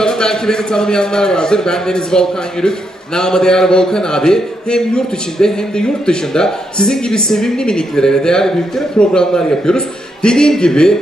tanıtalım. Belki beni tanımayanlar vardır. Ben Deniz Volkan Yürük. Namı değer Volkan abi. Hem yurt içinde hem de yurt dışında sizin gibi sevimli miniklere ve değerli büyüklere programlar yapıyoruz. Dediğim gibi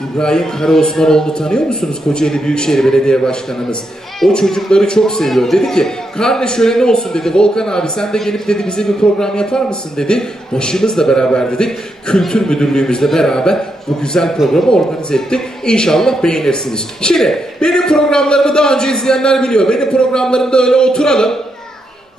İbrahim Karaosmanoğlu'nu tanıyor musunuz? Kocaeli Büyükşehir Belediye Başkanımız. O çocukları çok seviyor. Dedi ki karne şöleni olsun dedi. Volkan abi sen de gelip dedi bize bir program yapar mısın dedi. Başımızla beraber dedik. Kültür Müdürlüğümüzle beraber bu güzel programı organize ettik. İnşallah beğenirsiniz. Şimdi benim programlarımı daha önce izleyenler biliyor. Benim programlarımda öyle oturalım.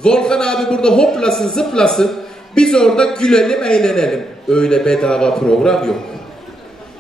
Volkan abi burada hoplasın zıplasın. Biz orada gülelim eğlenelim. Öyle bedava program yok.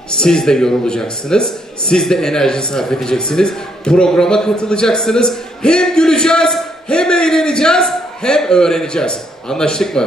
Siz de yorulacaksınız. Siz de enerji sarf edeceksiniz. Programa katılacaksınız. Hem güleceğiz, hem eğleneceğiz, hem öğreneceğiz. Anlaştık mı?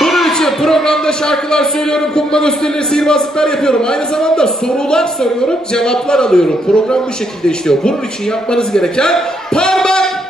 Bunun için programda şarkılar söylüyorum, kukla gösterileri, sihirbazlıklar yapıyorum. Aynı zamanda sorular soruyorum, cevaplar alıyorum. Program bu şekilde işliyor. Bunun için yapmanız gereken parmak,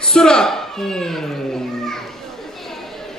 surat. Hmm.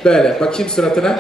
Böyle, bakayım suratına.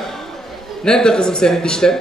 Nerede kızım senin dişler?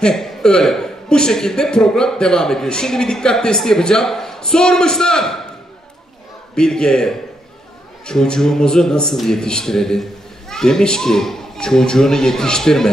Heh, öyle. Bu şekilde program devam ediyor. Şimdi bir dikkat testi yapacağım. Sormuşlar. Bilge'ye çocuğumuzu nasıl yetiştirelim? Demiş ki çocuğunu yetiştirme.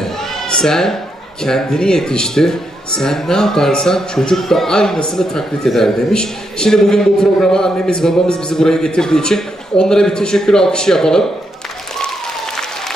Sen kendini yetiştir. Sen ne yaparsan çocuk da aynısını taklit eder demiş. Şimdi bugün bu programa annemiz babamız bizi buraya getirdiği için onlara bir teşekkür alkışı yapalım.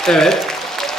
Evet.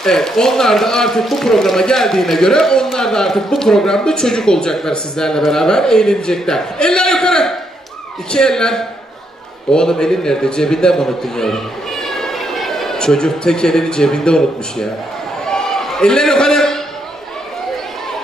Evet, onlar da artık bu programa geldiğine göre onlar da artık bu programda çocuk olacaklar sizlerle beraber eğlenecekler. Eller yukarı. İki eller. Oğlum elin nerede? Cebinde mi unuttun yavrum? Çocuk tek elini cebinde unutmuş ya. Eller yukarı.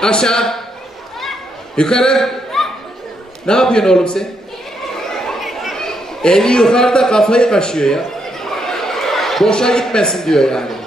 Aşağı. Yukarı. Ne yapıyorsun oğlum sen? Eli yukarıda kafayı kaşıyor ya. Boşa gitmesin diyor yani.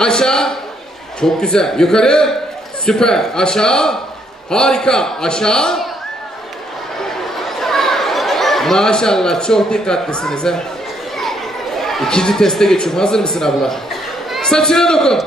Aşağı. Çok güzel. Yukarı. Süper. Aşağı. Harika. Aşağı. Maşallah çok dikkatlisiniz ha. İkinci teste geçiyorum. Hazır mısın abla? Saçına dokun.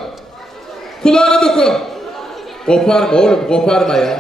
Kulağına dokun. Koparma oğlum koparma ya.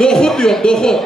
Dokun diyorum dokun.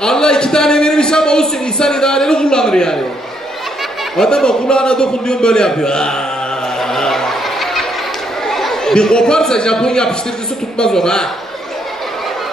Allah iki tane vermiş ama olsun insan idareli kullanır yani. Adama kulağına dokun diyorum böyle yapıyor. Aa. Bir koparsa Japon yapıştırıcısı tutmaz onu ha.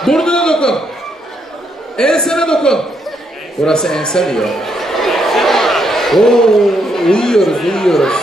Burnuna dokun. Ensene dokun. Burası ense mi ya? Oo, uyuyoruz, uyuyoruz.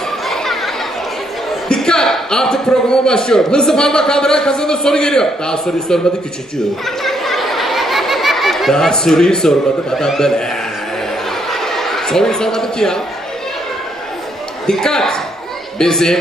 Dikkat! Artık programa başlıyorum. Hızlı parmak kaldıran kazanır soru geliyor. Daha soruyu sormadı çocuğu. Daha soruyu sormadım adam böyle. "Ee." Soruyu sormadı ki ya. Dikkat! Bizim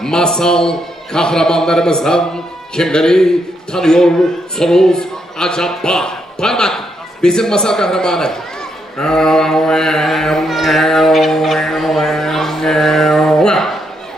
masal kahramanlarımızdan kimleri tanıyorsunuz acaba? Parmak! Bizim masal kahramanı.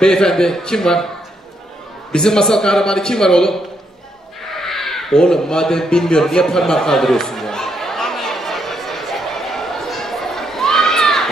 Beyefendi kim var? Bizim masal kahramanı kim var oğlum? Oğlum madem bilmiyorum niye parmak kaldırıyorsun ya?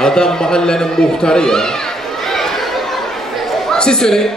Adam mahallenin muhtarı ya. Siz söyleyin.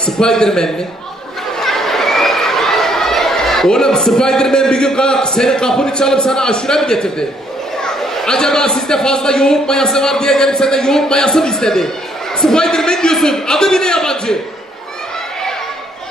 Spiderman mi? Oğlum Spiderman bir gün kalk senin kapını çalıp sana aşure mi getirdi? Acaba sizde fazla yoğurt mayası var diye gelip senden yoğurt mayası mı istedi? Spiderman diyorsun adı bile yabancı.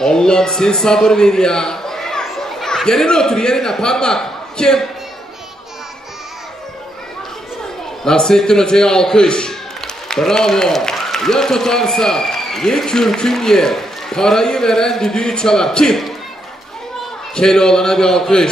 Allah'ım sen sabır ver ya. Yerine otur yerine parmak. Kim? Nasrettin Hoca'ya alkış. Bravo. Ya tutarsa ye kürkün ye. Parayı veren düdüğü çalar. Kim? Keloğlan'a bir alkış.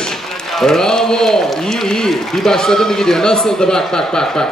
Bravo. İyi iyi. Bir başladı mı gidiyor. Nasıldı bak bak bak bak.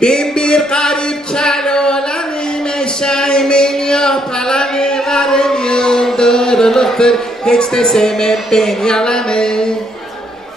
Bin bir garip Keloğlan'ım eşeğimin yapalanı varım yıldırılıktır Hiç de sevmem ben yalanı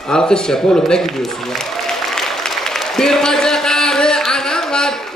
Alkış yap oğlum ne gidiyorsun ya? Bir var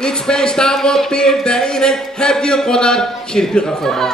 Üç beş tavuk bir de inek Her gün konar Kirpi kafama.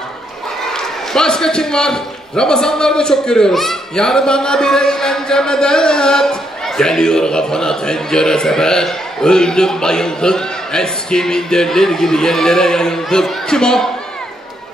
Başka kim var? Ramazanlarda çok görüyoruz. Yar bana bir eğlence medet Geliyor kafana tencere sepet Öldüm bayıldım Eski minderler gibi yerlere yayıldım Kim o?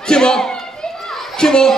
Kim o? Kim o?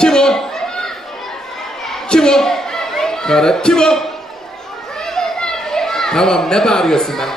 Kim o? Kim o? Kara kim o? Tamam ne bağırıyorsun lan?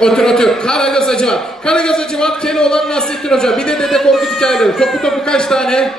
Otur otur. Karagöz Hacivat. Karagöz Hacivat Keloğlan Nasrettin Hoca. Bir de Dede Korkut hikayeleri. Topu topu kaç tane?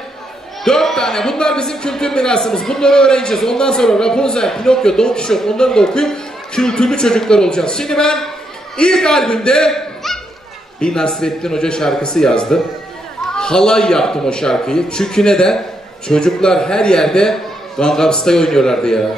Dört tane. Bunlar bizim kültür mirasımız. Bunları öğreneceğiz. Ondan sonra Rapunzel, Pinokyo, Don Quixote onları da okuyup kültürlü çocuklar olacağız. Şimdi ben ilk albümde bir Nasrettin Hoca şarkısı yazdım. Halay yaptım o şarkıyı. Çünkü neden? Çocuklar her yerde Gangnam Style oynuyorlardı ya.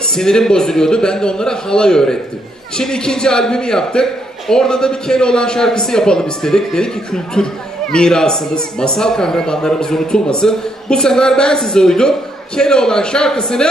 Sinirim bozuluyordu. Ben de onlara halay öğrettim. Şimdi ikinci albümü yaptık. Orada da bir Keloğlan şarkısı yapalım istedik. Dedik ki kültür mirasımız, masal kahramanlarımız unutulmasın. Bu sefer ben size uydum. Keloğlan şarkısını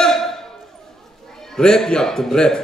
rap yaptım, rap.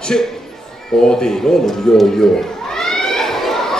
Şey, o değil oğlum, yo yo.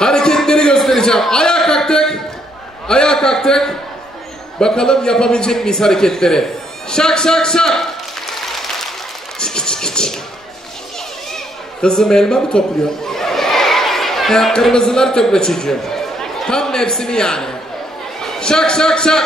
Hareketleri göstereceğim. Ayağa kalktık. Ayağa kalktık. Bakalım yapabilecek miyiz hareketleri? Şak şak şak. Çık, çık, çık. Kızım elma mı topluyor? Ya kırmızılar topla çocuğum. Tam nefsini yani. Şak şak şak.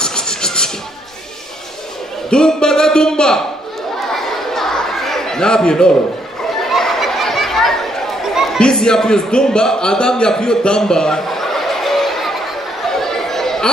Çık, çık, çık. Dumba da dumba. Ne yapıyorsun oğlum? Biz yapıyoruz dumba, adam yapıyor damba.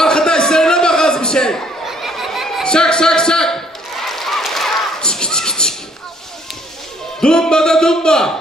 Arkadaşlarına bak az bir şey. Şak şak şak. Çık çık çık. Dumba da dumba.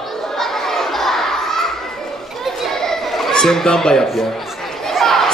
Sen damba yap ya.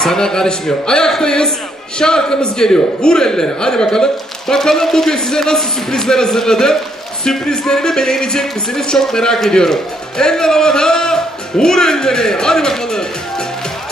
Sana karışmıyor. Ayaktayız. Şarkımız geliyor. Vur elleri. Hadi bakalım. Bakalım bugün size nasıl sürprizler hazırladım. Sürprizlerimi beğenecek misiniz? Çok merak ediyorum. Eller havada. Vur elleri. Hadi bakalım.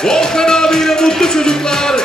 Volkan abiyle mutlu çocuklar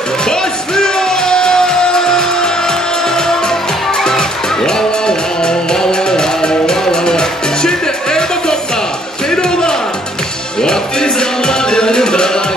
Vakti zamanında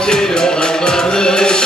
Keloğlan varmış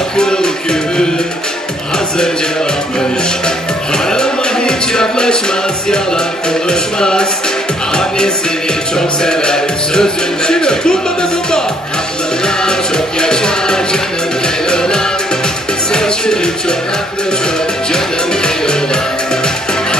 Akıl küpü hazırca almış Harama hiç yaklaşmaz yalan konuşmaz. Annesini çok sever sözünden Şimdi da dumba. Aklına çok yaşa canım Keloğlan Saçı çok aklı çok canım Keloğlan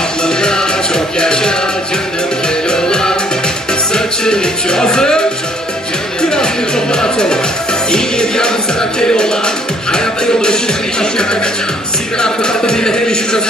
Aklına çok yaşa canım Keloğlan Saçı çok Hazır. Açalım. İyi niyet yardımsever kere olan Hayatta yoldaşın seni hiç yakacağım Sigara arkada millete düşeceğiz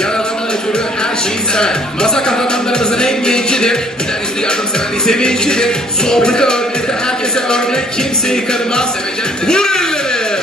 Yaradandan ötürü her şeyi sever Masa kahramanlarımızın en gencidir Güler yüzlü yardımsever sevincidir Sohbeti örnekte herkese örnek Kimseyi kırmaz sevecektir Vur elleri.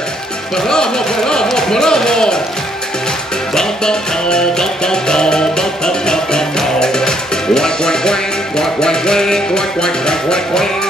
Bravo, bravo, bravo. Bam bam bam bam bam bam bam bam bam bam bam Quack, quack, quack, quack, quack, quack, quack, quack, quack, quack, quack.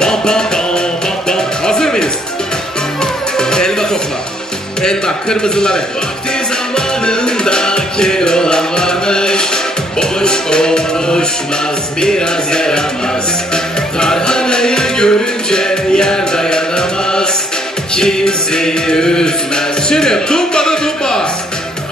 Bam bam bam Hazır mıyız? Elma topla. Elma, kırmızıları. Vakti zamanında Keloğlan varmış Boş konuşmaz biraz yaramaz Tarhanayı görünce yer dayanamaz Kimseyi üzmez Şimdi dumba da dumba.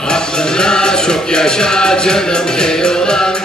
Aklına çok yaşa canım Keloğlan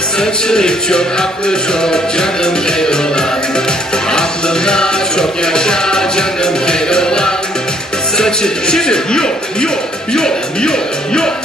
Saçı hiç yok aklı çok canım Keloğlan Canına çok yaşa canım Erdoğan Saçın şimdi yok yok yok yok yok.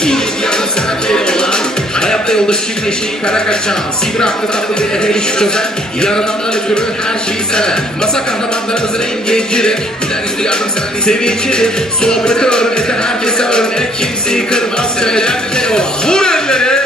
Gidip yanım sana Erdoğan Hayatta yoldaş kim neşeyi kara kaçan Sigrafta tatlı bir her iş çözen Yarından ötürü her şeyi seven. Masa kahramanlarımızın en genciri Güler yüzlü yardım seven sevinçidir Sohbeti örnekten herkese örnek Kimseyi kırmaz sevecen. Erdoğan Vur ellere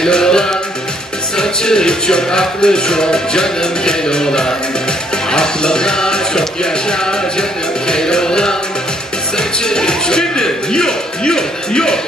canım keloğlan Saçı çok aklı çok canım keloğlan Aklına çok yaşa canım keloğlan Saçı çok Şimdi yok, yok, yok.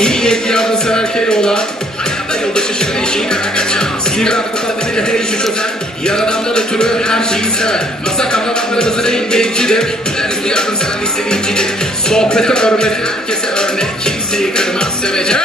İyi niyetli yardımsever Keloğlan Hayatta yolda şaşırır eşiği kara kaçan. Sigara tatlıdıyla her işi çözen Yaradanlar ötürü her şeyi seven. Masa kahramanlarımızın en gencidir Güler yüzlü yardımsever sevincidir Sohbete hürmeti herkese örnek Kimseyi kırmaz sevecek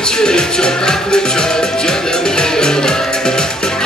Saçı çok aklı çok canım Keloğlan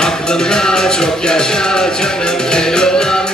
Aklına çok yaşa canım Keloğlan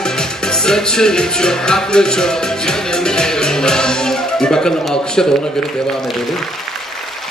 Saçı çok aklı çok canım Keloğlan Bir bakalım alkışa da ona göre devam edelim.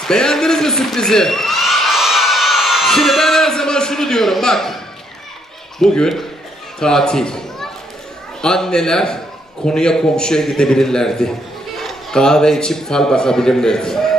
Beğendiniz mi sürprizi? Şimdi ben her zaman şunu diyorum bak. Bugün tatil. Anneler konuya komşuya gidebilirlerdi. Kahve içip fal bakabilirlerdi.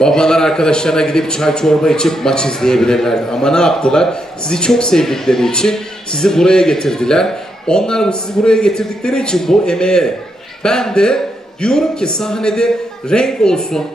Babalar arkadaşlarına gidip çay çorba içip maç izleyebilirlerdi. Ama ne yaptılar? Sizi çok sevdikleri için sizi buraya getirdiler. Onlar sizi buraya getirdikleri için bu emeğe ben de diyorum ki sahnede renk olsun,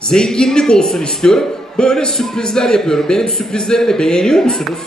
zenginlik olsun istiyorum. Böyle sürprizler yapıyorum. Benim sürprizlerimi beğeniyor musunuz?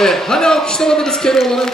Evet, hani alkışlamadınız Keloğlan'ı?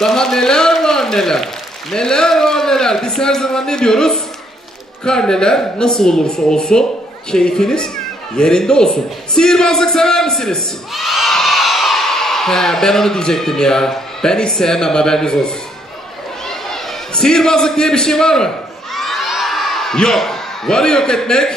Daha neler var neler. Neler var neler. Biz her zaman ne diyoruz? Karneler nasıl olursa olsun keyfiniz yerinde olsun. Sihirbazlık sever misiniz? He ben onu diyecektim ya. Ben hiç sevmem haberiniz olsun. Sihirbazlık diye bir şey var mı? Yok. Varı yok etmek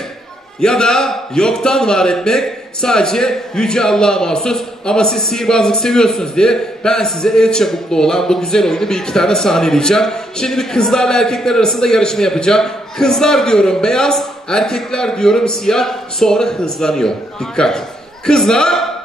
ya da yoktan var etmek sadece Yüce Allah'a mahsus. Ama siz sihirbazlık seviyorsunuz diye ben size el çabuklu olan bu güzel oyunu bir iki tane sahneleyeceğim. Şimdi bir kızlarla erkekler arasında yarışma yapacağım. Kızlar diyorum beyaz, erkekler diyorum siyah. Sonra hızlanıyor. Dikkat. Kızlar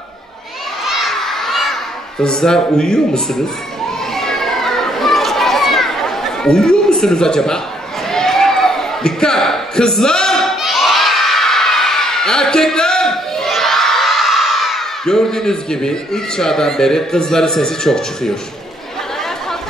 Kızlar uyuyor musunuz? Uyuyor musunuz acaba? Dikkat! Kızlar! Erkekler! Gördüğünüz gibi ilk çağdan beri kızların sesi çok çıkıyor.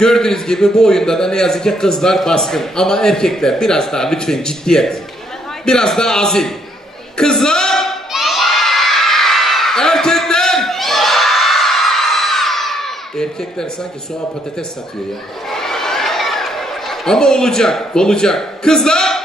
Gördüğünüz gibi bu oyunda da ne yazık ki kızlar baskın. Ama erkekler biraz daha lütfen ciddiyet. Biraz daha azil. Kızlar! Erkekler! Erkekler sanki soğan patates satıyor ya. Ama olacak, olacak. Kızlar!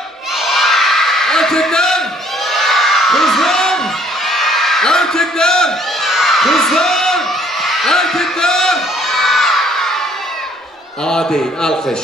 Erkekler! Kızlar! Erkekler! Kızlar! Erkekler! A değil, alkış.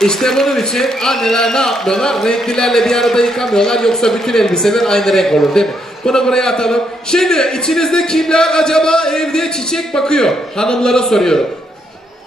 İşte bunun için anneler ne yapmıyorlar? Renklilerle bir arada yıkamıyorlar yoksa bütün elbiseler aynı renk olur değil mi? Bunu buraya atalım. Şimdi içinizde kimler acaba evde çiçek bakıyor? Hanımlara soruyorum.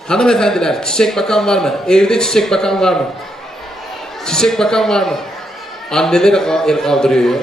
Hanımefendiler çiçek bakan var mı? Evde çiçek bakan var mı? Çiçek bakan var mı? Anneleri ka- el kaldırıyor ya.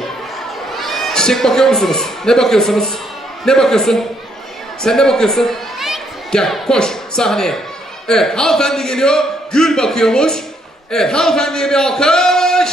Çiçek bakıyor musunuz? Ne bakıyorsunuz? Ne bakıyorsun? Sen ne bakıyorsun? Gel koş sahneye. Evet hanımefendi geliyor. Gül bakıyormuş. Evet hanımefendiye bir alkış.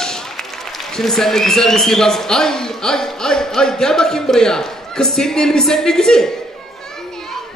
Şimdi seninle güzel bir sihirbaz. Ay ay ay ay gel bakayım buraya. Kız senin elbisen ne güzel.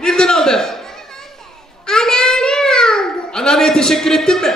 Nereden aldın? Anneannem aldı. Anneanneye teşekkür ettin mi?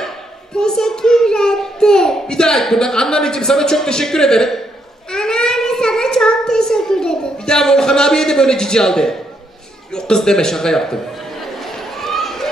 Teşekkür ettim. Bir daha et buradan. Anneanneciğim sana çok teşekkür ederim. Anneanne sana çok teşekkür ederim. Bir daha Volkan abiye de böyle cici aldı. Yok kız deme şaka yaptım.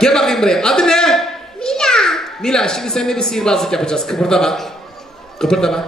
Gel bakayım buraya. Adı ne? Mila. Mila şimdi seninle bir sihirbazlık yapacağız. Kıpırdama. Kıpırdama.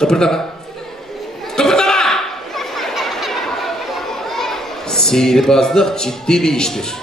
Kıpırdama. Kıpırdama! Sihirbazlık ciddi bir iştir.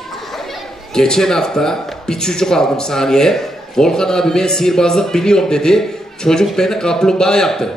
Geçen hafta bir çocuk aldım sahneye. Volkan abi ben sihirbazlık biliyorum dedi. Çocuk beni kaplumbağa yaptı.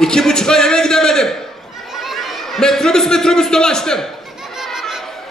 İki buçuk ay eve gidemedim. Metrobüs metrobüs dolaştım.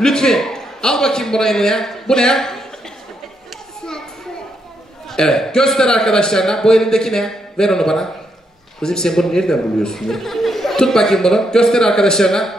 Lütfi al bakayım burayı ne? Bu ne? Saksı. Evet göster arkadaşlarına. Bu elindeki ne? Ver onu bana. Kızım sen bunu nereden buluyorsun ya? Tut bakayım bunu. Göster arkadaşlarına.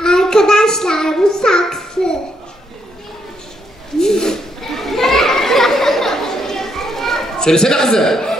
Arkadaşlar bu saksı. Söylesene kızım.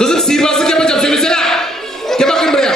Kızım sihirbazlık yapacağım söylesene. Gel bakayım buraya.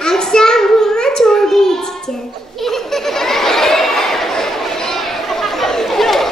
Akşam bununla çorba içeceğiz.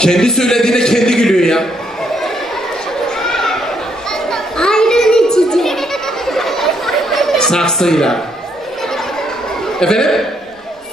Kendi söylediğine kendi gülüyor ya. Ayran içeceğiz. Saksıyla. Efendim?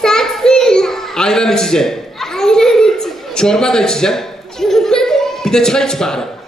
Saksıyla. Ayran içeceksin. Ayran içeceğiz. Çorba da içeceksin. Bir de çay iç bari.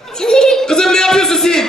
Kızım ne yapıyorsun sen?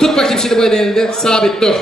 Tut bakayım şimdi bu elinde. Sabit dur.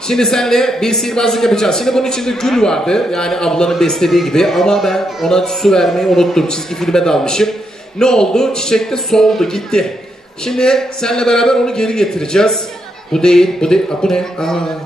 Şimdi senle bir sihirbazlık yapacağız. Şimdi bunun içinde gül vardı. Yani ablanın beslediği gibi. Ama ben ona su vermeyi unuttum. Çizgi filme dalmışım. Ne oldu? Çiçek de soldu gitti. Şimdi seninle beraber onu geri getireceğiz. Bu değil, bu değil. Aa, bu ne? Aa.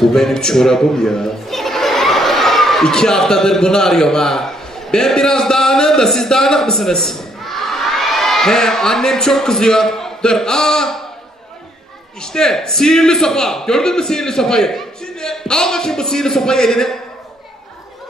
Bu benim çorabım ya. İki haftadır bunu arıyorum ha. Ben biraz dağınığım da siz dağınık mısınız? He annem çok kızıyor. Dur. Aa! İşte sihirli sopa. Gördün mü sihirli sopayı? Şimdi al bakayım bu sihirli sopayı eline.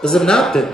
Kızım ne yaptın?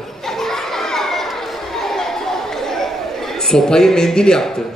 Sopayı mendil yaptın.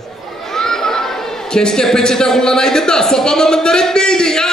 Keşke peçete kullanaydın da sopamı mındır etmeydin ya.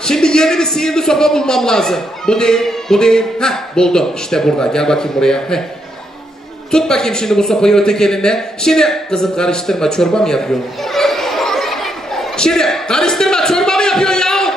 Şimdi yeni bir sihirli sopa bulmam lazım. Bu değil, bu değil. Heh buldum. İşte burada. Gel bakayım buraya. Heh. Tut bakayım şimdi bu sopayı öteki elinde. Şimdi kızım karıştırma çorba mı yapıyorsun? Şimdi karıştırma çorba mı yapıyorsun ya?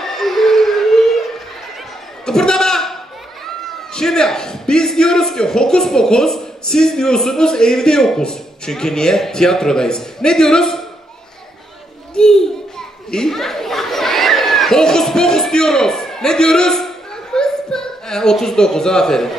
Kıpırdama. Şimdi biz diyoruz ki hokus pokus siz diyorsunuz evde yokuz. Çünkü niye? Tiyatrodayız. Ne diyoruz? Değil. İyi. Hokus pokus diyoruz. Ne diyoruz? Pus pus. He, 39 aferin.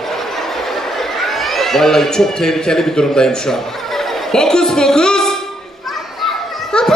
Vallahi çok tehlikeli bir durumdayım şu an. Hokus pokus. Hapus.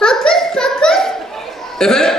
Hokus pokus. Efendim?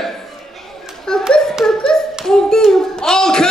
Hokus pokus evde yok. Alkış!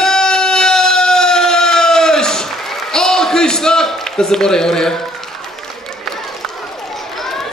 Alkışlar. Kızım oraya oraya.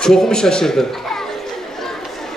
Çok mu şaşırdın?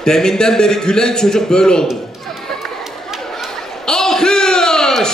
Deminden beri gülen çocuk böyle oldu. Alkış!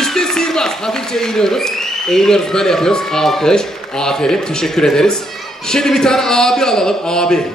İşte sihirbaz. Hafifçe eğiliyoruz. Eğiliyoruz böyle yapıyoruz. Alkış. Aferin. Teşekkür ederiz. Şimdi bir tane abi alalım. Abi.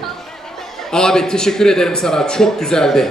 Abi teşekkür ederim sana. Çok güzeldi.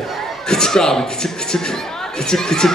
Küçük abi. Küçük küçük. Küçük küçük.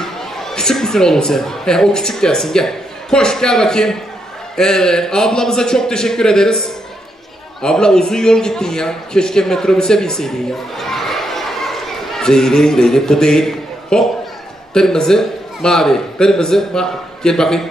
Küçük müsün oğlum sen? He, o küçük gelsin gel. Koş gel bakayım. Evet ablamıza çok teşekkür ederiz. Abla uzun yol gittin ya. Keşke metrobüse binseydin ya. Zeyli zeyli bu değil. Hop. Kırmızı, mavi. Kırmızı, ma Gel bakayım.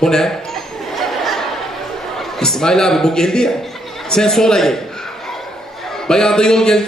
Bu ne? İsmail abi bu geldi ya. Sen sonra gel. Bayağı da yol gel.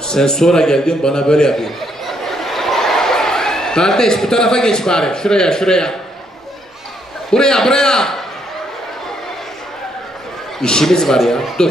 Sen sonra geldin bana böyle yapıyor. Kardeş bu tarafa geç bari. Şuraya şuraya. Buraya buraya. İşimiz var ya. Dur.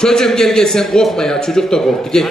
Çocuğum gel gel sen korkma ya. Çocuk da korktu. Gel.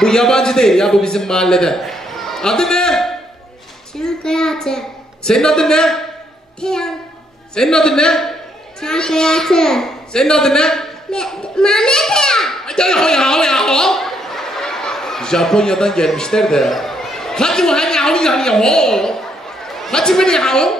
Bu yabancı değil ya bu bizim mahallede. Adı ne? Çankayatı. Senin adın ne? Teyam. Senin adın ne? Çankayatı. Senin adın ne? Mehmet Teyam. Ya ya ya ya. Japonya'dan gelmişler de. Hadi bu hani yahu yani yahu. Hadi bu ne yahu?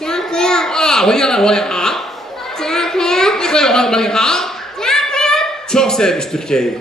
Çankayat. Aa bu yana bu ya. Çankayat. Ne koyuyor bana bana ha? Çok sevmiş Türkiye'yi.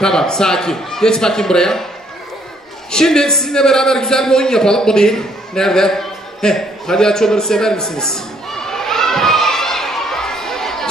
Tamam sakin. Geç bakayım buraya. Şimdi sizinle beraber güzel bir oyun yapalım. Bu değil. Nerede? Heh, palyaçoları sever misiniz?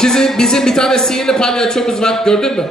Bizim, bizim bir tane sihirli palyaçomuz var. Gördün mü?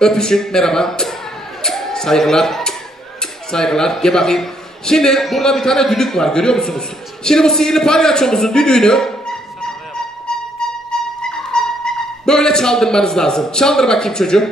Öpüşün. Merhaba. Saygılar. Saygılar. Gel bakayım. Şimdi burada bir tane düdük var. Görüyor musunuz? Şimdi bu sihirli palyaçomuzun düdüğünü böyle çaldırmanız lazım. Çaldır bakayım çocuğum.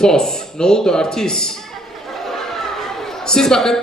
Fos. Ne oldu artist? Siz bakın.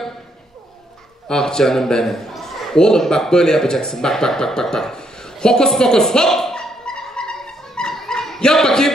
Ah canım benim. Oğlum bak böyle yapacaksın. Bak bak bak bak bak. Hokus pokus hop. Yap bakayım.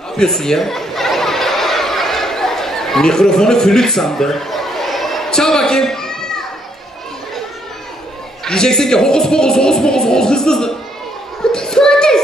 Ne yapıyorsun ya? Mikrofonu flüt sandı. Çal bakayım. Diyeceksin ki hokus pokus hokus pokus hokus hızlı hızlı. Kutus kutus.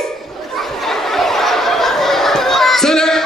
Söyle.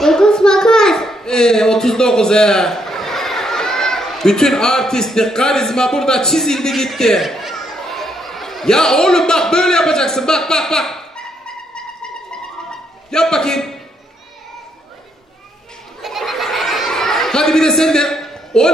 Okus pokus. Ee, 39 he. Bütün artistlik, karizma burada çizildi gitti. Ya oğlum bak böyle yapacaksın. Bak bak bak. Yap bakayım. Hadi bir de sen de.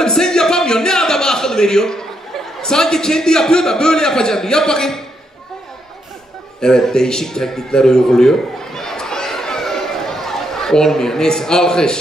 Oğlum sen yapamıyorsun. Ne adama akıl veriyor? Sanki kendi yapıyor da böyle yapacaksın. Yap bakayım. Evet değişik teknikler uyguluyor. Olmuyor. Neyse alkış.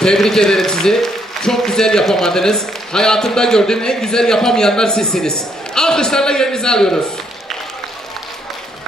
Tebrik ederim sizi. Çok güzel yapamadınız. Hayatımda gördüğüm en güzel yapamayanlar sizsiniz. Alkışlarla yerinizi alıyoruz.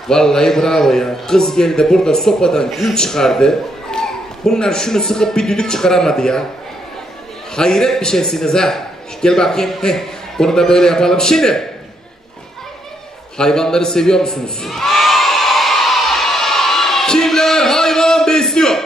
Vallahi bravo ya. Kız geldi burada sopadan gül çıkardı. Bunlar şunu sıkıp bir düdük çıkaramadı ya. Hayret bir şeysiniz ha. Gel bakayım. Heh, bunu da böyle yapalım. Şimdi hayvanları seviyor musunuz? Kimler hayvan besliyor?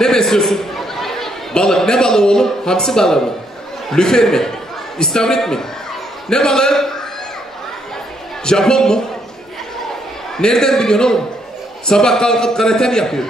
Ne besliyorsun? Balık. Ne balığı oğlum? Hamsi balığı mı? Lüfer mi? İstavrit mi? Ne balığı? Japon mu? Nereden biliyorsun oğlum? Sabah kalkıp karate mi yapıyor?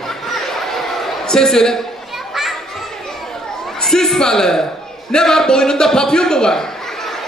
Sen söyle. Süs balığı. Ne var boynunda papyon mu var?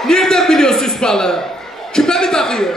Nereden biliyor süs balığı? Küpe mi takıyor?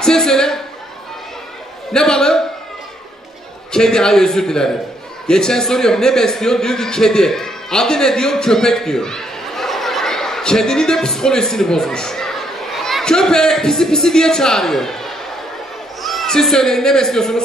Sen söyle. Ne balığı? Kedi ay özür dilerim. Geçen soruyorum ne besliyor? Diyor ki kedi. Adı ne diyor? Köpek diyor. Kedinin de psikolojisini bozmuş. Köpek pisi pisi diye çağırıyor. Siz söyleyin ne besliyorsunuz?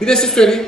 Bir de siz söyleyin.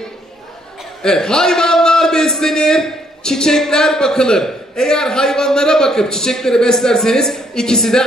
Evet hayvanlar beslenir, çiçekler bakılır. Eğer hayvanlara bakıp çiçekleri beslerseniz ikisi de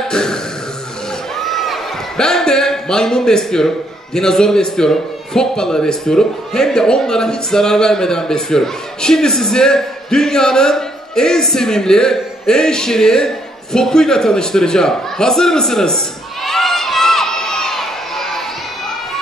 ben de maymun besliyorum, dinozor besliyorum, fok balığı besliyorum. Hem de onlara hiç zarar vermeden besliyorum. Şimdi size dünyanın en sevimli, en şirin fokuyla tanıştıracağım. Hazır mısınız?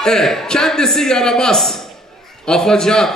Evet, kendisi yaramaz, afacan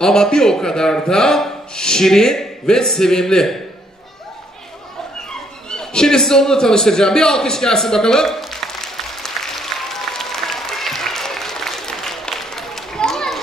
ama bir o kadar da şirin ve sevimli. Şimdi size onunla tanıştıracağım. Bir alkış gelsin bakalım.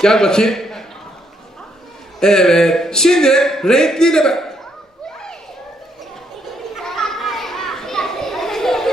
Gel bakayım. Evet. Şimdi renkliyle ben...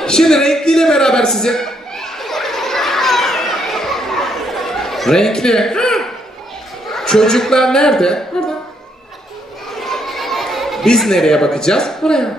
Şimdi renkliyle beraber size... Renkli. Çocuklar nerede? Burada. Biz nereye bakacağız? Buraya.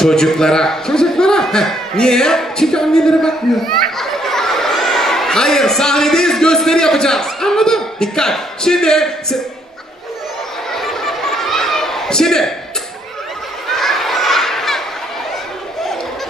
Çocuklara. Çocuklara? Heh. Niye? Çünkü anneleri bakmıyor. Hayır sahnedeyiz gösteri yapacağız. Anladım. Dikkat. Şimdi... Şimdi...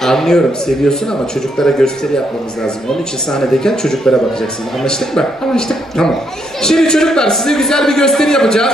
Anlıyorum seviyorsun ama çocuklara gösteri yapmamız lazım. Onun için sahnedeyken çocuklara bakacaksın. Anlaştık mı? Anlaştık. Tamam. Şimdi çocuklar size güzel bir gösteri yapacağız.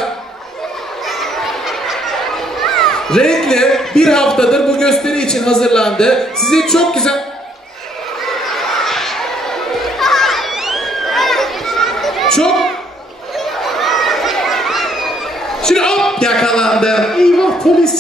Renkli bir haftadır bu gösteri için hazırlandı. Size çok güzel... Çok... Şimdi hop yakalandı. Eyvah polis.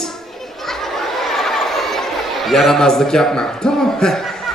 Yaramazlık yapma. Tamam. Heh.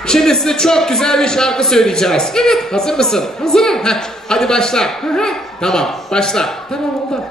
Şimdi size çok güzel bir şarkı söyleyeceğiz. Evet. Hazır mısın? Hazırım. Heh. Hadi başla. Tamam. Başla. Tamam oldu.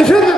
Efendim?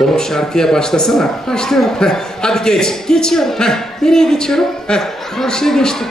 Oğlum şarkıya başlasana. Başlıyorum. Heh. Hadi geç. Geçiyorum. Heh. Nereye geçiyorum? Heh. Karşıya geçtim.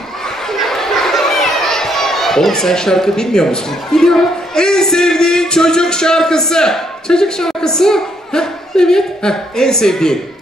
Oğlum sen şarkı bilmiyor musun? Biliyorum. En sevdiğin çocuk şarkısı. Çocuk şarkısı? Heh, evet. Heh, en sevdiğin.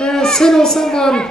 Ee, sen olsan bari.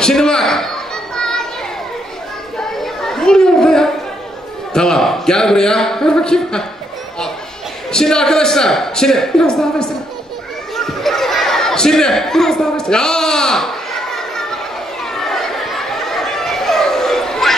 Şimdi bak. Ne oluyor orada ya? Tamam. Gel buraya. Ver bakayım. Heh. Şimdi arkadaşlar. Şimdi. Biraz daha versene. Şimdi. Biraz daha versene. Ya.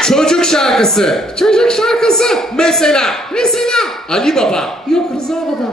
Çocuk şarkısı. Çocuk şarkısı. Mesela. Mesela. Ali Baba. Yok Rıza baba.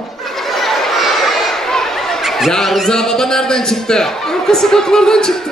Ya Rıza Baba nereden çıktı? Arka sokaklardan çıktı.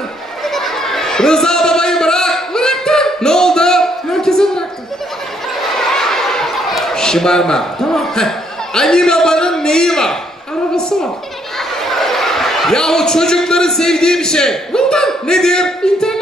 Rıza Baba'yı bırak. Bıraktım. Ne oldu? Herkese bıraktım. Şımarma. Tamam. Heh. Ali Baba'nın neyi var? Arabası var. Yahu çocukların sevdiği bir şey. Bundan. Nedir? İnternet.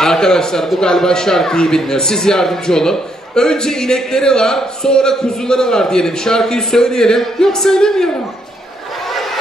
Arkadaşlar bu galiba şarkıyı bilmiyor. Siz yardımcı olun. Önce inekleri var, sonra kuzuları var diyelim. Şarkıyı söyleyelim. Yok söylemiyorum.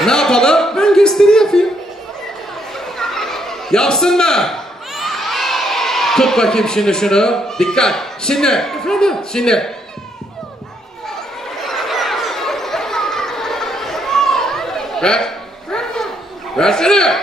Ne yapalım? Ben gösteri yapayım. Yapsın mı? Tut bakayım şimdi şunu. Dikkat. Şimdi. Efendim. Şimdi. Ver. Versene.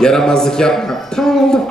Yaramazlık yapma. Tamam oldu.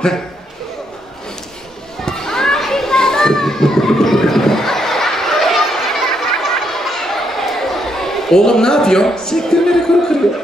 Oğlum ne yapıyor? Sektirme rekoru kırıyor.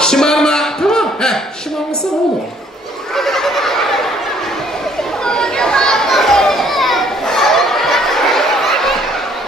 Şımarma. Tamam. Heh. Şımarmasana oğlum.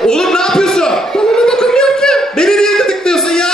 Oğlum ne yapıyorsun? Balona dokunmuyor ki. Beni niye gıdıklıyorsun ya?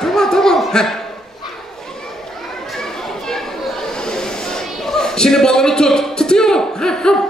Tamam tamam. Heh. Şimdi balonu tut. Tutuyorum. Ha, ha.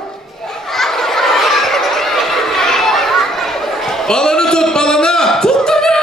Balonu tut balonu. Tuttum ya.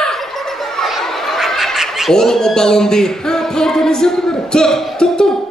Oğlum o balon değil. Ha pardon özür dilerim. Tut. Tuttum.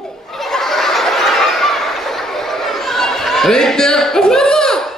Renkli. Efendim.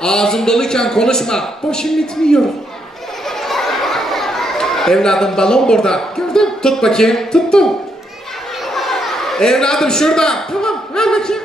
Ağzın doluyken konuşma. Başım bitmiyor. Evladım balon burada. Gördüm. Tut bakayım. Tuttum. Evladım şurada. Tamam ver bakayım.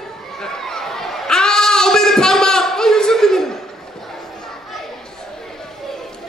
Aa o benim parmağım. Ay özür dilerim.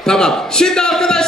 Tamam. Şimdi arkadaş.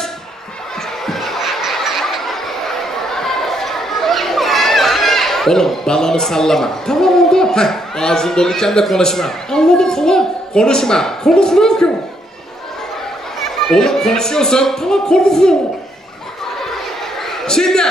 Oğlum balonu sallama. Tamam oldu. Heh, ağzın doluyken de konuşma. Anladım falan. Konuşma. Konuşmuyor ki. Oğlum konuşuyorsun. Tamam konuşuyor. Şimdi.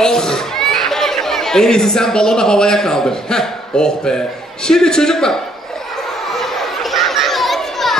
Oh. En iyisi sen balonu havaya kaldır. Heh. Oh be. Şimdi çocuklar.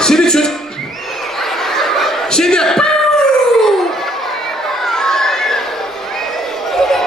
Şimdi çocuk. Şimdi.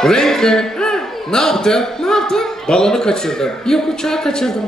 Renkli. Ne yaptın? Ne yaptın? Balonu kaçırdın. Yok uçağı kaçırdım.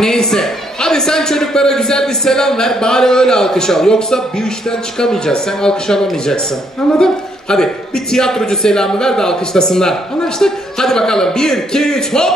Neyse. Hadi sen çocuklara güzel bir selam ver. Bari öyle alkış al. Yoksa bir işten çıkamayacağız. Sen alkış alamayacaksın. Anladım. Hadi bir tiyatrocu selamı ver de alkışlasınlar. Anlaştık. Hadi bakalım. Bir, iki, üç, hop.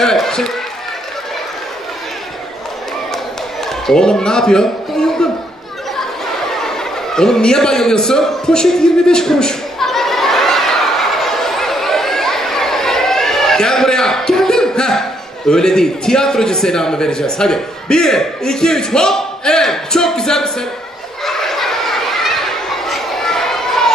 Evet. Şimdi... Oğlum ne yapıyor? Bayıldım. Oğlum niye bayılıyorsun? Poşet 25 kuruş. Gel buraya. Geldim. Heh. Öyle değil. Tiyatrocu selamı vereceğiz. Hadi. Bir, iki, üç, hop. Evet. Çok güzel bir selam.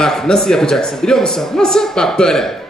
Bak nasıl yapacaksın biliyor musun? Nasıl? Bak böyle.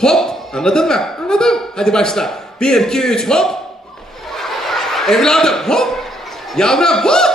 Hop. Anladın mı? Anladım. Hadi başla. Bir, iki, üç, hop. Evladım, hop. Yavrum, hop.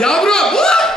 Yavrum, hop.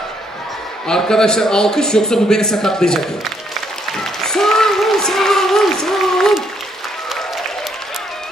Arkadaşlar alkış yoksa bu beni sakatlayacak. Sağ ol, sağ ol, sağ ol.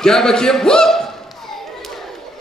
Gel bakayım, hop.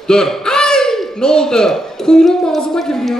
Dur. Ay! Ne oldu? Kuyruğum ağzıma girdi ya.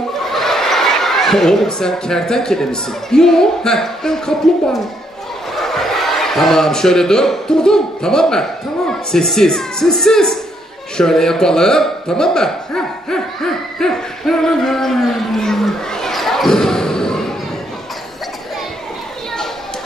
Oğlum sen kertenkele misin? Yo, Heh. ben kaplumbağayım. Tamam şöyle dur. Durdum. Tamam mı? Tamam. Sessiz. Sessiz. Şöyle yapalım. Tamam mı?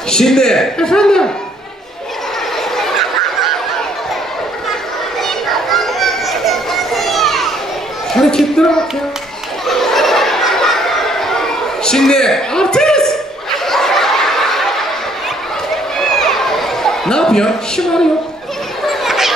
Şimdi Efendim? Hareketlere bak ya. Şimdi Artist! ne yapıyor? Şımarıyor.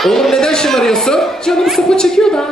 Oğlum neden şımarıyorsun? Canım sopa çekiyor da.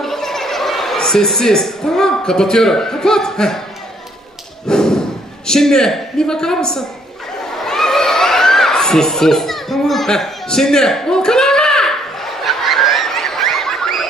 Sessiz. Tamam kapatıyorum. Kapat. Heh. Şimdi bir bakar mısın? Sus sus. Tamam. Heh. Şimdi Volkan abi.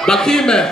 Bakayım mı?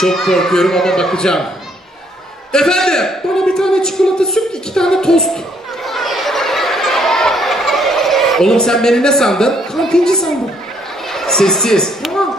Çok korkuyorum ama bakacağım. Efendim? Bana bir tane çikolata süt, iki tane tost. Oğlum sen beni ne sandın? Kantinci sandım. Sessiz. Tamam.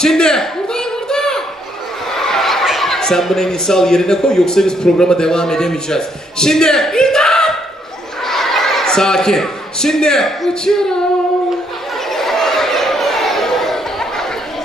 Şimdi. Buradayım burada. Sen bunu en iyisi al yerine koy yoksa biz programa devam edemeyeceğiz. Şimdi. İmdat! Sakin. Şimdi. Uçuyorum.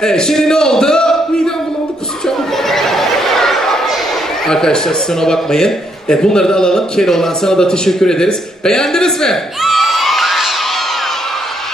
Evet şimdi ne oldu? Midem bulandı kusacağım. Arkadaşlar ona bakmayın. E, bunları da alalım. Keloğlan sana da teşekkür ederiz. Beğendiniz mi?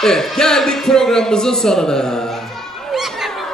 Evet geldik programımızın sonuna.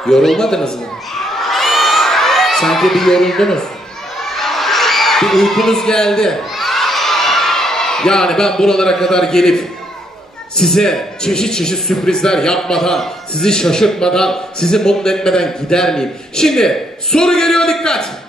Yorulmadınız mı? Sanki bir yoruldunuz. Bir uykunuz geldi. Yani ben buralara kadar gelip size çeşit çeşit sürprizler yapmadan, sizi şaşırtmadan, sizi mutlu etmeden gider miyim? Şimdi soru geliyor dikkat.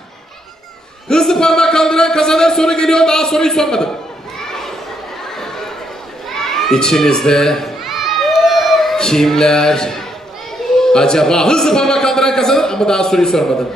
Hızlı parmak kaldıran kazanır soru geliyor daha soruyu sormadım. İçinizde kimler acaba hızlı parmak kaldıran kazanır ama daha soruyu sormadım.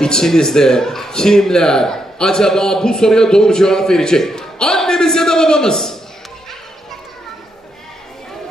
İçinizde kimler acaba bu soruya doğru cevap verecek? Annemiz ya da babamız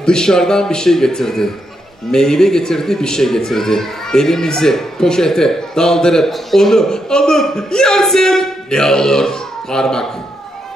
dışarıdan bir şey getirdi. Meyve getirdi, bir şey getirdi. Elimizi poşete daldırıp onu alıp yersin. Ne olur? Parmak.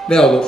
Ne olur?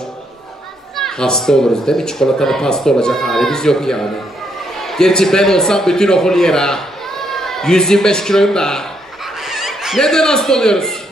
Hasta oluruz değil mi? Çikolatalı pasta olacak halimiz yok yani. Gerçi ben olsam bütün okul yer ha. 125 kiloyum da. Neden hasta oluyoruz?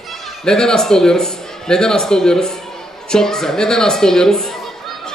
Neden hasta oluyoruz? Neden hasta oluyoruz? Çok güzel. Neden hasta oluyoruz?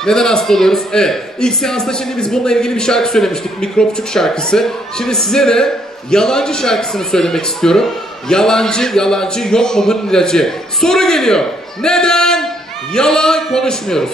Neden hasta oluyoruz? Evet. İlk seansta şimdi biz bununla ilgili bir şarkı söylemiştik. Mikropçuk şarkısı. Şimdi size de yalancı şarkısını söylemek istiyorum. Yalancı, yalancı yok mu bunun ilacı? Soru geliyor. Neden yalan konuşmuyoruz?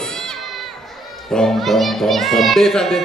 Bam bam bam bam. Beyefendi.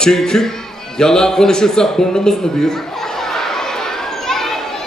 Çünkü yalan konuşursak burnumuz mu büyür?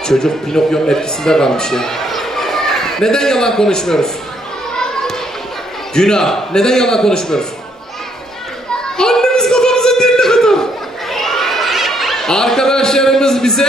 Çocuk Pinokyo'nun etkisinde kalmış ya. Neden yalan konuşmuyoruz? Günah. Neden yalan konuşmuyoruz? Annemiz kafamıza dinle kadar. Arkadaşlarımız bize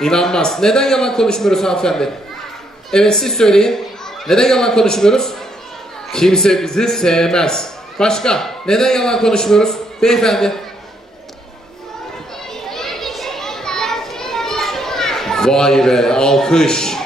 inanmaz. Neden yalan konuşmuyoruz hanımefendi? Evet siz söyleyin. Neden yalan konuşmuyoruz? Kimse bizi sevmez. Başka? Neden yalan konuşmuyoruz? Beyefendi. Vay be alkış.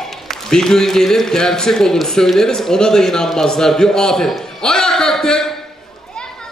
Bir gün gelir gerçek olur söyleriz ona da inanmazlar diyor. Aferin. Ayağa kalktık.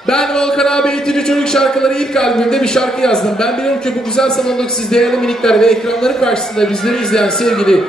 Ben Volkan abi eğitici çocuk şarkıları ilk albümünde bir şarkı yazdım. Ben biliyorum ki bu güzel sanatlık siz değerli minikler ve ekranları karşısında bizleri izleyen sevgili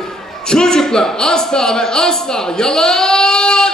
çocuklar asla ve asla yalan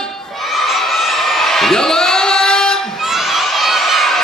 yalan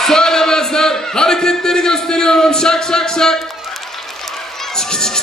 söylemezler. Hareketleri gösteriyorum şak şak şak. Çık çık.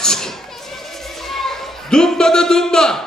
Dumba da dumba.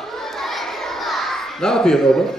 Ne yapıyorsun oğlum?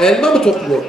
Elma mı topluyor?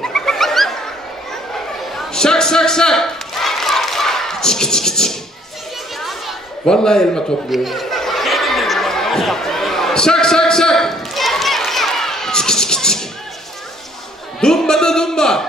Şak şak şak. Çık çık çık. Vallahi elma topluyor. Şak şak şak. Çık çık çık. Dumba da dumba.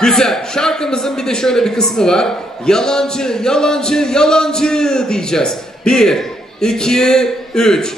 Güzel. Şarkımızın bir de şöyle bir kısmı var. Yalancı, yalancı, yalancı diyeceğiz. Bir, iki, üç.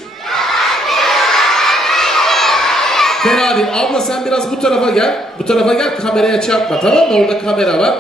Fena değil. Abla sen biraz bu tarafa gel. Bu tarafa gel kameraya çarpma tamam mı? Orada kamera var.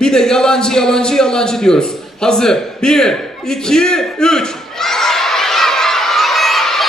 Bir de yalancı, yalancı, yalancı diyoruz. Hazır. Bir, iki, üç.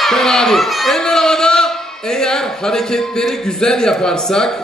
Fena değil. Eller havada. Eğer hareketleri güzel yaparsak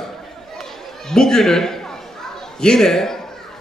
bugünün yine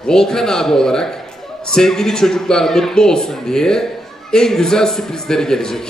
Volkan abi olarak sevgili çocuklar mutlu olsun diye en güzel sürprizleri gelecek.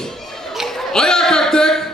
Ayağa kalktık.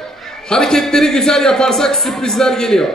Hareketleri güzel yaparsak sürprizler geliyor.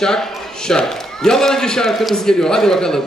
Şak şak. Yalancı şarkımız geliyor. Hadi bakalım.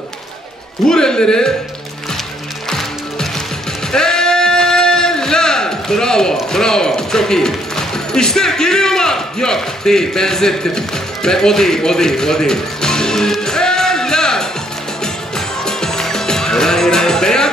Vur elleri. Eller. Bravo, bravo. Çok iyi. İşte geliyorlar. Yok değil benzettim. Ben o değil o değil o değil. Eller. Ray ray beğendiniz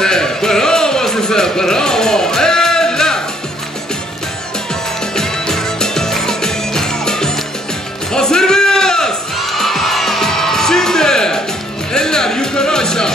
Evet bravo size bravo. Eller. Hazır mıyız? Şimdi eller yukarı aşağı.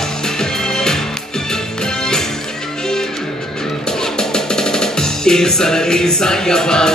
İnsanı insan yapan,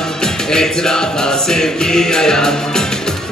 etrafa sevgi yayan,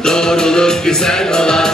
doğruluk güzel olan,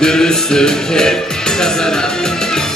dürüstlük hep kazanan.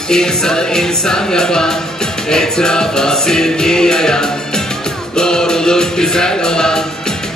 İnsanı insan yapan, etrafa sevgi yayan, doğruluk güzel olan,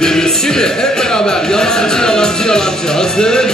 dürüstlük Şimdi hep beraber yalancı yalancı yalancı hazır.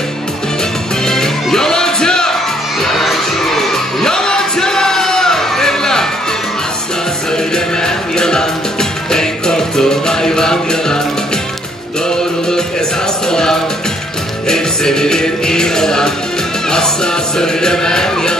Yalancı. Yalancı. Eller. Asla söylemem yalan En korktuğum hayvan yalan Doğruluk esas olan Hep sevilir iyi olan Asla söylemem yalan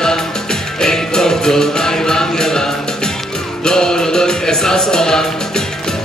Korktuğum hayvan yalan Doğruluk esas olan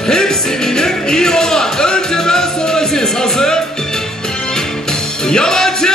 Hepsi bilir iyi olan. Önce ben sonra siz hazır. Yalancı.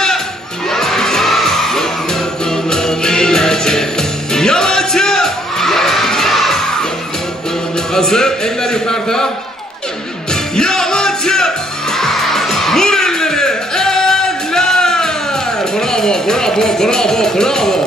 Bunun ilacı Yalancı. Hazır. Eller yukarıda. Yalancı. Vur elleri. Eller. Bravo, bravo, bravo, bravo.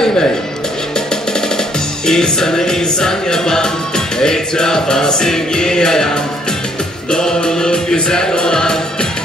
Nay nay. İnsanı insan yapan, etrafa sevgi yayan, doğruluk güzel olan,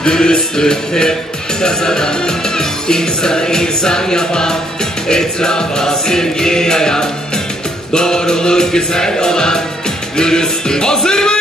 dürüstlük hep kazanan. İnsanı insan yapan, etrafa sevgi yayan, doğruluk güzel olan, dürüstlük. Hazır mıyız?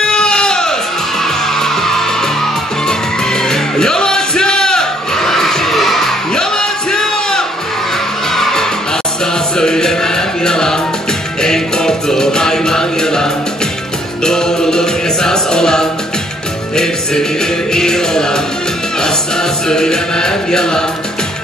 Söylemem yalan,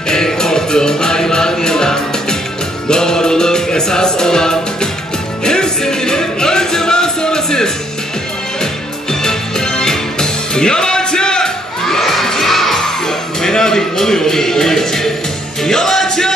en korktuğum hayvan yılan. Doğruluk esas olan, hep sevilir iyi Önce ben sonra siz. Yalancı! Fena değil. Oluyor oluyor. oluyor. Yalancı!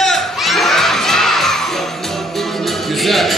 Güzel.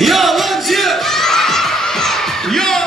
Yalancı! Yalancı!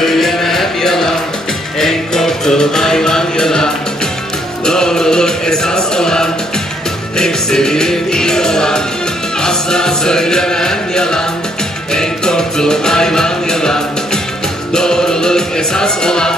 Söylemem yalan. En korktuğum hayvan yılan Doğruluk esas olan Hep sevilir iyi olan. Asla söylemem yalan. En korktuğum hayvan yılan Doğruluk esas olan.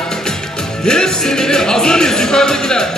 Hepsi bilir. Hazır mıyız yukarıdakiler?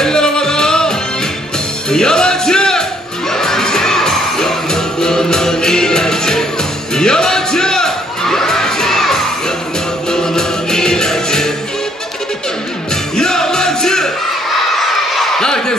Eller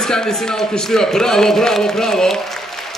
kendisini alkışlıyor. Bravo, bravo, bravo.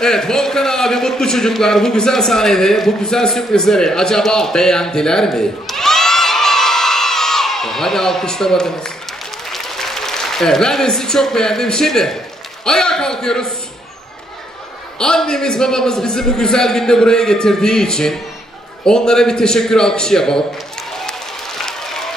Evet, Volkan abi, mutlu çocuklar bu güzel sahnede, bu güzel sürprizleri acaba beğendiler mi? Hadi alkışlamadınız. Evet, ben de sizi çok beğendim. Şimdi ayağa kalkıyoruz. Annemiz babamız bizi bu güzel günde buraya getirdiği için onlara bir teşekkür alkışı yapalım.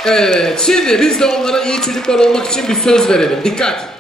Evet, şimdi biz de onlara iyi çocuklar olmak için bir söz verelim. Dikkat!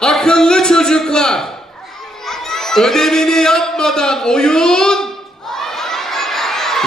Akıllı çocuklar ödevini yapmadan oyun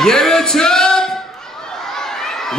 yere çöp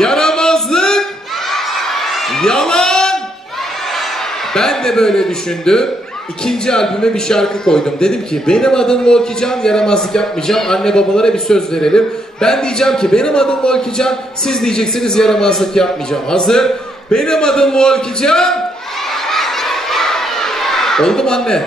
yaramazlık yalan ben de böyle düşündüm. İkinci albüme bir şarkı koydum. Dedim ki benim adım Volkican yaramazlık yapmayacağım. Anne babalara bir söz verelim. Ben diyeceğim ki benim adım Volkican siz diyeceksiniz yaramazlık yapmayacağım. Hazır. Benim adım Volkican. Oldu mu anne?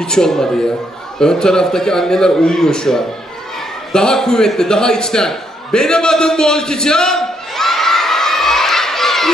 Hiç olmadı ya. Ön taraftaki anneler uyuyor şu an. Daha kuvvetli, daha içten. Benim adım Volkican.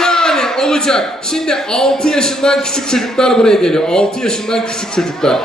Yani olacak. Şimdi 6 yaşından küçük çocuklar buraya geliyor. 6 yaşından küçük çocuklar.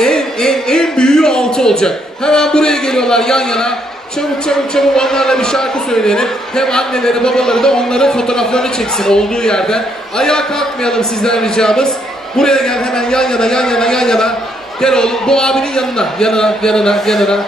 En en en büyüğü 6 olacak. Hemen buraya geliyorlar yan yana. Çabuk çabuk çabuk onlarla bir şarkı söyleyelim. Hem anneleri babaları da onların fotoğraflarını çeksin olduğu yerden. Ayağa kalkmayalım sizden ricamız. Buraya gel hemen yan yana yan yana yan yana. Gel oğlum bu abinin yanına yanına yanına yanına.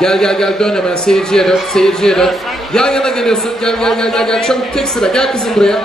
Gel gel gel dön hemen seyirciye dön seyirciye dön. Yan yana geliyorsun gel gel gel gel gel çabuk tek sıra gel kızım buraya.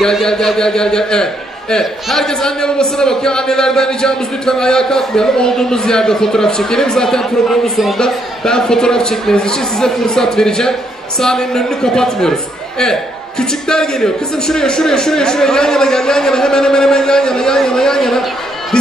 Gel gel gel gel gel gel evet. Evet, herkes anne babasına bakıyor. Annelerden ricamız lütfen ayağa kalkmayalım. Olduğumuz yerde fotoğraf çekelim. Zaten programın sonunda ben fotoğraf çekmeniz için size fırsat vereceğim. Sahnenin önünü kapatmıyoruz. Evet, küçükler geliyor. Kızım şuraya, şuraya, şuraya, şuraya. Yan yana gel, yan yana. Hemen hemen hemen yan yana, yan.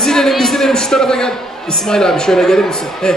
Dizilelim, dizilelim. Şu tarafa gel. İsmail abi şöyle gelir misin? Heh.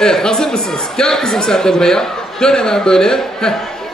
Evet, hazır mısınız? Gel kızım sen de buraya. Dön hemen böyle. Heh.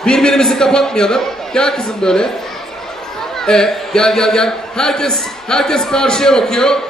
Birbirimizi kapatmayalım. Gel kızım böyle. Evet, gel gel gel. Herkes herkes karşıya bakıyor.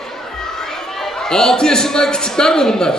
6 yaşından küçükler mi bunlar?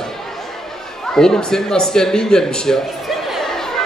Oğlum senin askerliğin gelmiş ya.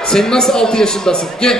Sen nasıl 6 yaşındasın? Gel.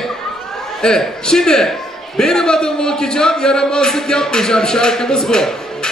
Evet. Şimdi benim adım Volkican, yaramazlık yapmayacağım şarkımız bu.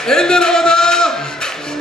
Eller havada.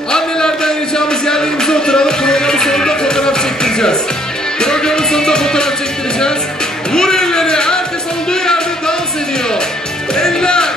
Annelerden ricamız yerlerimize oturalım. Programın sonunda fotoğraf çektireceğiz. Programın sonunda fotoğraf çektireceğiz. Vur elleri. Herkes olduğu yerde dans ediyor. Eller,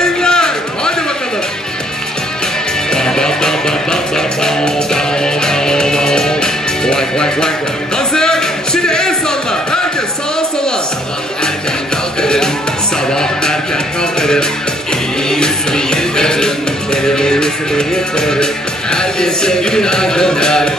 eller. Hadi bakalım. Hazır. Şimdi el salla. Herkes sağa sola. Sabah erken kalkarım, sabah erken kalkarım. Yüzümü yıkarım. Herkese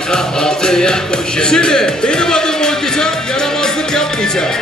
kahvaltıya koşarım. Şimdi benim adım Volkican, yaramazlık yapmayacağım.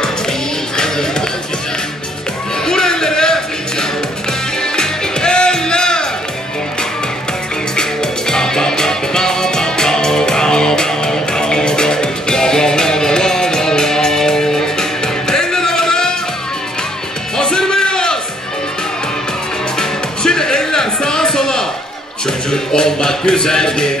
Olmak güzeldir.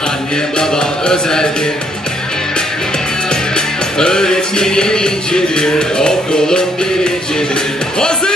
Anne baba özeldir. Öğretmenim incidir, okulum birincidir. Hazır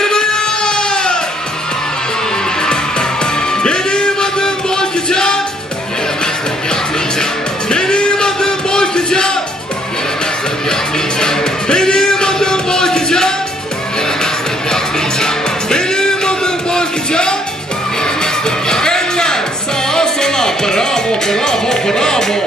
Bravo, bravo, bravo.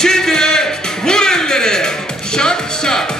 Şimdi vur elleri. Şak şak.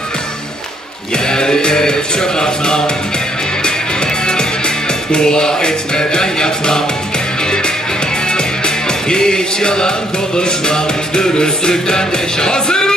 Yer yere çöp Dua etmeden yatmam Hiç yalan konuşmam Dürüstlükten de şan Hazır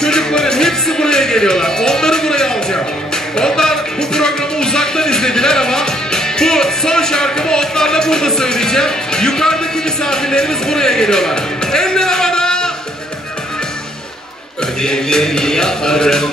çocukların hepsi buraya geliyorlar. Onları buraya alacağım. Onlar bu programı uzaktan izlediler ama bu son şarkımı onlarla burada söyleyeceğim. Yukarıdaki misafirlerimiz buraya geliyorlar. Eller havada. Ödevleri yaparım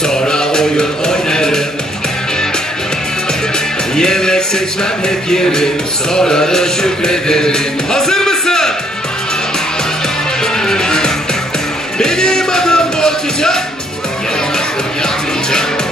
Sonra oyun oynarım Yemek seçmem hep yerim Sonra da şükrederim Hazır mısın? Adım Volkican.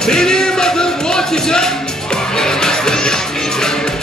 Benim adım Volkican.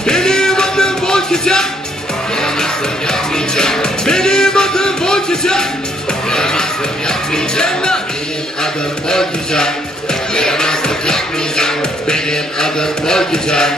Benim adım Volkican. Benim adım Volkican. Eller. Benim adım Bolkican Yaramazlık Benim adım adım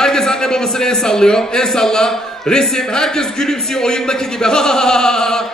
Herkes anne babasına el sallıyor. El salla. Resim. Herkes gülümsüyor oyundaki gibi. Ha ha ha ha.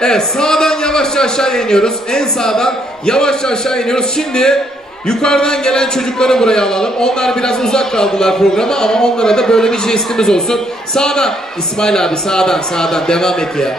Evet sağdan yavaşça aşağı iniyoruz. En sağdan yavaşça aşağı iniyoruz. Şimdi yukarıdan gelen çocukları buraya alalım. Onlar biraz uzak kaldılar programa ama onlara da böyle bir jestimiz olsun. Sağdan. İsmail abi sağdan sağdan devam et ya.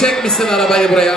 Çekmişsin arabayı buraya.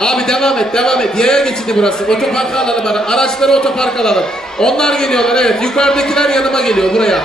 Abi devam et, devam et. Yaya geçidi burası. Otoparka alalım ara. Araçları otopark alalım. Onlar geliyorlar evet. Yukarıdakiler yanıma geliyor buraya.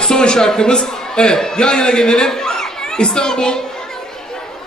Son şarkımız. Evet yan yana gelelim. İstanbul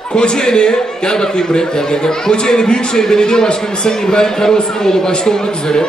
Kocaeli gel bakayım buraya gel gel gel. Kocaeli Büyükşehir Belediye Başkanı Sayın İbrahim Karaosmanoğlu başta olmak üzere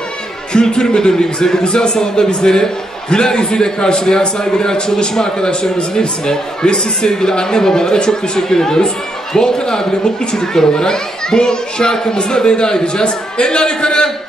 Kültür Müdürlüğümüze bu güzel salonda bizleri güler yüzüyle karşılayan saygıdeğer çalışma arkadaşlarımızın hepsine ve siz sevgili anne babalara çok teşekkür ediyoruz. Volkan abiyle mutlu çocuklar olarak bu şarkımızla veda edeceğiz. Eller yukarı.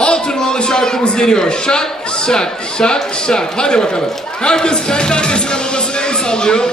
Altınmalı şarkımız geliyor. Şak şak şak şak. Hadi bakalım. Herkes kendi annesine babasına el sallıyor.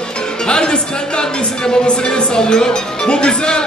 Herkes kendi annesine babasına el sallıyor. Bu güzel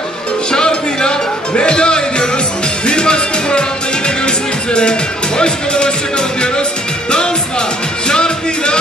şarkıyla veda ediyoruz. Bir başka programda yine görüşmek üzere. Hoş kalın, hoşça kalın diyoruz. Dansla, şarkıyla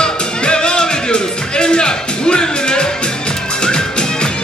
devam ediyoruz. Eller, vur elleri.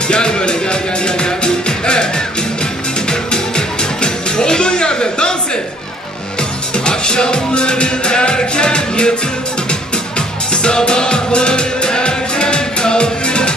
Gel böyle, gel gel gel Akşamları erken yatıp Sabahları erken kalkıp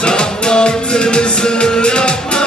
Kahvaltımızı yapmadan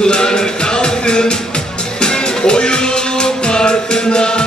çocuklar kalkın Oyun parkına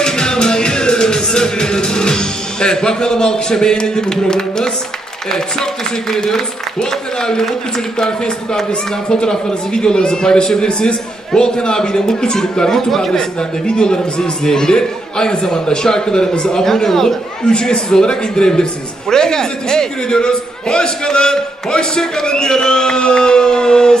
alkışa beğenildi mi programımız? Evet çok teşekkür ediyoruz. Volkan abiyle Mutlu Çocuklar Facebook adresinden fotoğraflarınızı, videolarınızı paylaşabilirsiniz. Volkan abiyle Mutlu Çocuklar YouTube adresinden de videolarımızı izleyebilir. Aynı zamanda şarkılarımızı abone olup ücretsiz olarak indirebilirsiniz. Buraya gel. Hepinize teşekkür ediyoruz. Hoş kalın, hoşça kalın diyoruz.